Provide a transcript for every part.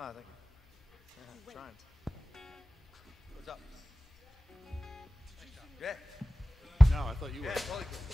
Oh, thank you. Yeah, trying. What's up? Yeah. No, I thought you were. Totally cool.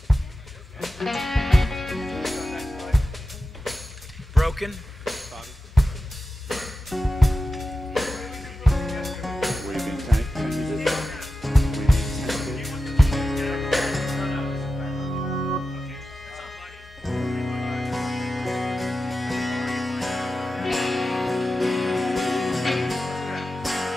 Broken.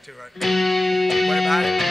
Off too, right? What about it?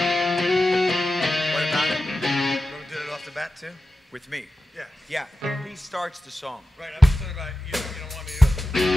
What about it? You want to do it off the bat too? With me? Yeah. Yeah. He starts the song. Right. I'm just talking about you. You don't want me to.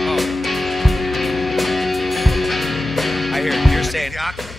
Oh. I hear you. you're saying. The octave.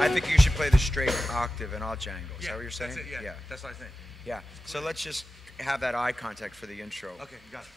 I think you should play the straight octave and I'll jangle. Is that what you're saying? It, yeah. That's what I think. Yeah. So let's just have that eye contact for the intro. Okay, got it.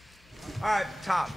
All right, top.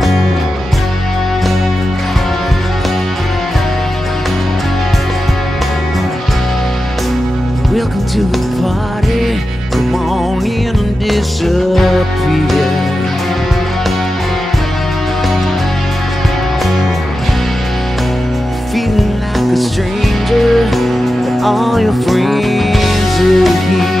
All your friends are here.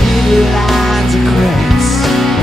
Little lines of cracks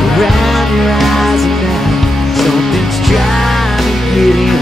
around your eyes at night. Something's trying to get in.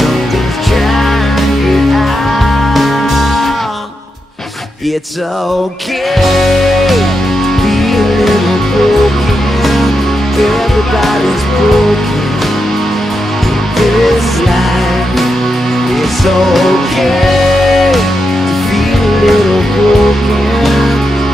Something's trying to get out. It's okay to be a little broken. Everybody's broken It's okay to feel a little broken.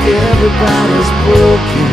Everybody's broken.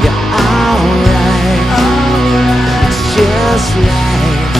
You're alright. It's just life.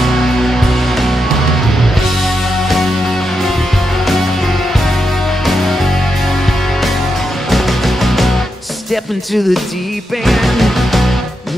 Step into the deep end.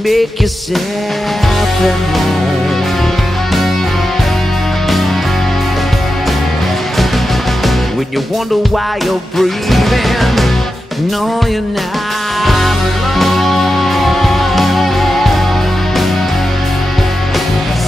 Make yourself at home. When you wonder why you're breathing, no, you're not alone.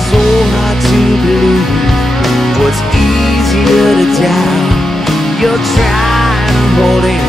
So hard to believe what's easier to doubt. You're trying to hold in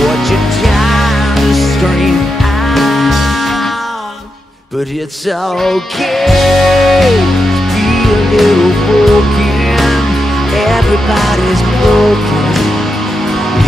what you're trying to scream out. But it's okay to be a little broken. Everybody's broken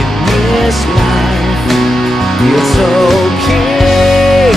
in this life. It's okay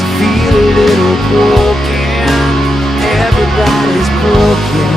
to feel a little broken. Everybody's broken.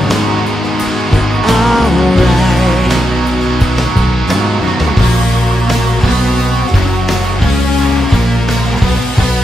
Alright.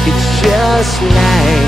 It's just like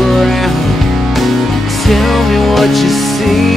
around. Tell me what you see.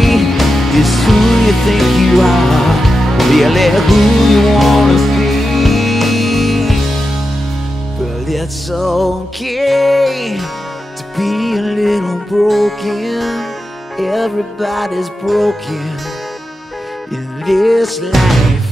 Is who you think you are. Really who you wanna be. But it's okay to be a little broken. Everybody's broken in this life.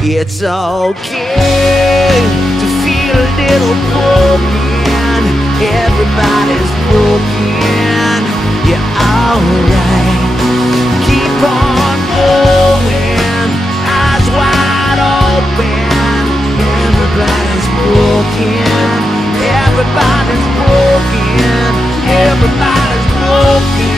It's okay to feel a little broken. Everybody's broken.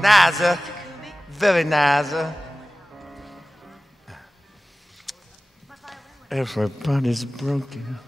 Nicer. Uh, very nicer. Everybody's broken.